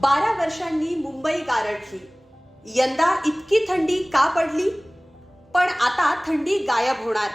बारा वर्षांनी मुंबई गारठली. यंदा इतकी थंडी का पडली? पण आता थंडी गायब होणार.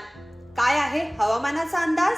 काय आहे हवामानाचा अंदाज?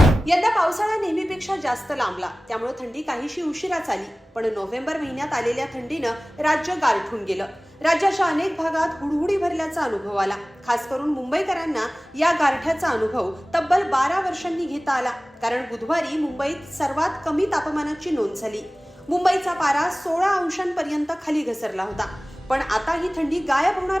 यंदा पावसाळा नेहमीपेक्षा जास्त लांबला. त्यामुळे थंडी काहीशी उशिराच आली. पण नोव्हेंबर महिन्यात आलेल्या थंडीनं राज्य गारठून गेलं. राज्याच्या अनेक भागात हुडहुडी भरल्याचा अनुभव आला. खास करून मुंबईकरांना या गारठ्याचा अनुभव तब्बल बारा वर्षांनी घेता आला. कारण बुधवारी मुंबईत सर्वात कमी तापमानाची नोंद झाली. मुंबईचा पारा सोळा अंशांपर्यंत खाली घसरला होता. पण आता ही थंडी गायब होणार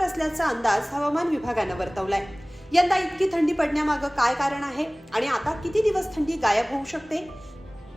असल्याचा अंदाज हवामान विभागानं वर्तवलाय. यंदा इतकी थंडी पडण्यामागं काय कारण आहे आणि आता किती दिवस थंडी गायब होऊ शकते?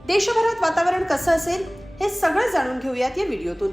देशभरात वातावरण कसं असेल? हे सगळं जाणून घेऊयात या व्हिडिओतून.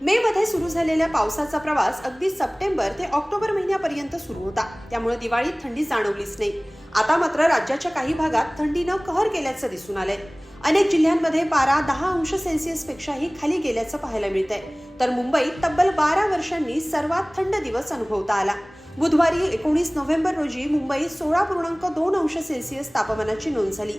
मे मध्ये सुरू झालेल्या पावसाचा प्रवास अगदी सप्टेंबर ते ऑक्टोबर महिन्यापर्यंत सुरू होता. त्यामुळे दिवाळीत थंडी जाणवलीच नाही. आता मात्र राज्याच्या काही भागात थंडीनं कहर केल्याचं दिसून आलंय. अनेक जिल्ह्यांमध्ये पारा दहा अंश सेल्सिअसपेक्षाही खाली गेल्याचं पाहायला मिळतंय. तर मुंबईत तब्बल बारा वर्षांनी सर्वात थंड दिवस अनुभवता आला. बुधवारी एकोणीस नोव्हेंबर रोजी मुंबईत सोळा पूर्णांक दोन अंश सेल्सिअस तापमानाची नोंद झाली.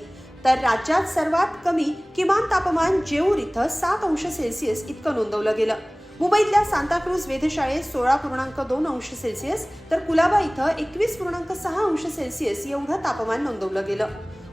तर राज्यात सर्वात कमी किमान तापमान जेऊर इथं सात अंश सेल्सिअस इतकं नोंदवलं गेलं. मुंबईतल्या सांताक्रूज वेधशाळेत सोळा पूर्णांक दोन अंश सेल्सिअस तर कुलाबा इथं एकवीस पूर्णांक सहा अंश सेल्सिअस एवढं तापमान नोंदवलं गेलं.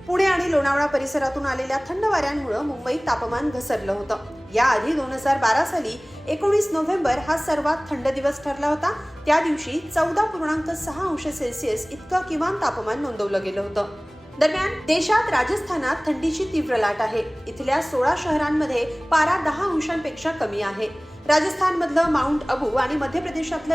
पुणे आणि लोणावळा परिसरातून आलेल्या थंड वाऱ्यांमुळे मुंबईत तापमान घसरलं होतं. याआधी दोन हजार बारा साली एकोणीस नोव्हेंबर हा सर्वात थंड दिवस ठरला होता. त्या दिवशी चौदा पूर्णांक सहा अंश सेल्सिअस इतकं किमान तापमान नोंदवलं गेलं होतं. दरम्यान देशात राजस्थानात थंडीची तीव्र लाट आहे. इथल्या सोळा शहरांमध्ये पारा दहा अंशांपेक्षा कमी आहे. राजस्थानमधलं माउंट अबू आणि मध्य प्रदेशातलं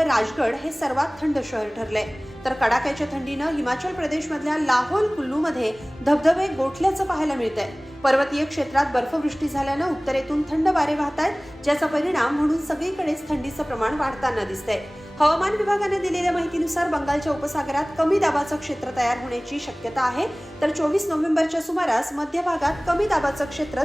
राजगड हे सर्वात थंड शहर ठरलंय. तर कडाक्याच्या थंडीनं हिमाचल प्रदेशमधल्या लाहोल कुल्लूमध्ये धबधबे गोठल्याचं पाहायला मिळतंय. पर्वतीय क्षेत्रात बर्फवृष्टी झाल्यानं उत्तरेतून थंड वारे वाहत आहेत ज्याचा परिणाम म्हणून सगळीकडेच थंडीचं प्रमाण वाढताना दिसतंय. हवामान विभागाने दिलेल्या माहितीनुसार बंगालच्या उपसागरात कमी दाबाचं क्षेत्र तयार होण्याची शक्यता आहे तर चोवीस नोव्हेंबरच्या सुमारास मध्य भागात कमी दाबाचं क्षेत्र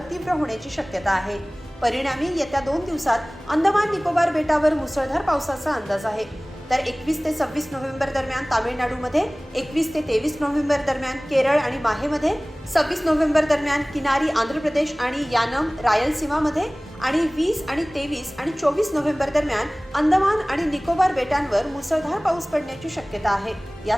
तीव्र होण्याची शक्यता आहे. परिणामी येत्या दोन दिवसात अंदमान निकोबार बेटावर मुसळधार पावसाचा अंदाज आहे. तर एकवीस ते सव्वीस नोव्हेंबर दरम्यान तामिळनाडूमध्ये एकवीस ते तेवीस नोव्हेंबर दरम्यान केरळ आणि माहेमध्ये सव्वीस नोव्हेंबर दरम्यान किनारी आंध्र प्रदेश आणि यानम रायलसीमामध्ये आणि वीस आणि तेवीस आणि चोवीस नोव्हेंबर दरम्यान अंदमान आणि निकोबार बेटांवर मुसळधार पाऊस पडण्याची शक्यता आहे. या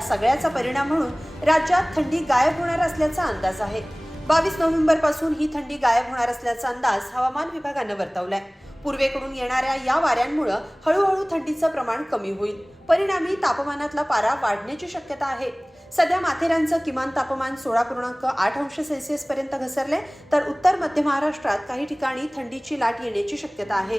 सगळ्याचा परिणाम म्हणून राज्यात थंडी गायब होणार असल्याचा अंदाज आहे. बावीस नोव्हेंबरपासून ही थंडी गायब होणार असल्याचा अंदाज हवामान विभागानं वर्तवलाय. पूर्वेकडून येणाऱ्या या वाऱ्यांमुळं हळूहळू थंडीचं प्रमाण कमी होईल. परिणामी तापमानातला पारा वाढण्याची शक्यता आहे. सध्या माथेरानचं किमान तापमान सोळा पूर्णांक आठ अंश सेल्सिअस पर्यंत घसरले तर उत्तर मध्य महाराष्ट्रात काही ठिकाणी थंडीची लाट येण्याची शक्यता आहे.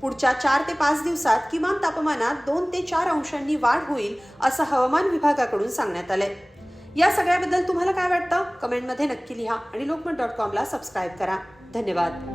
पुढच्या चार ते पाच दिवसात किमान तापमानात दोन ते चार अंशांनी वाढ होईल असं हवामान विभागाकडून सांगण्यात आलंय. या सगळ्याबद्दल तुम्हाला काय वाटतं? कमेंटमध्ये नक्की लिहा आणि लोकमत डॉट कॉमला सबस्क्राईब करा. धन्यवाद.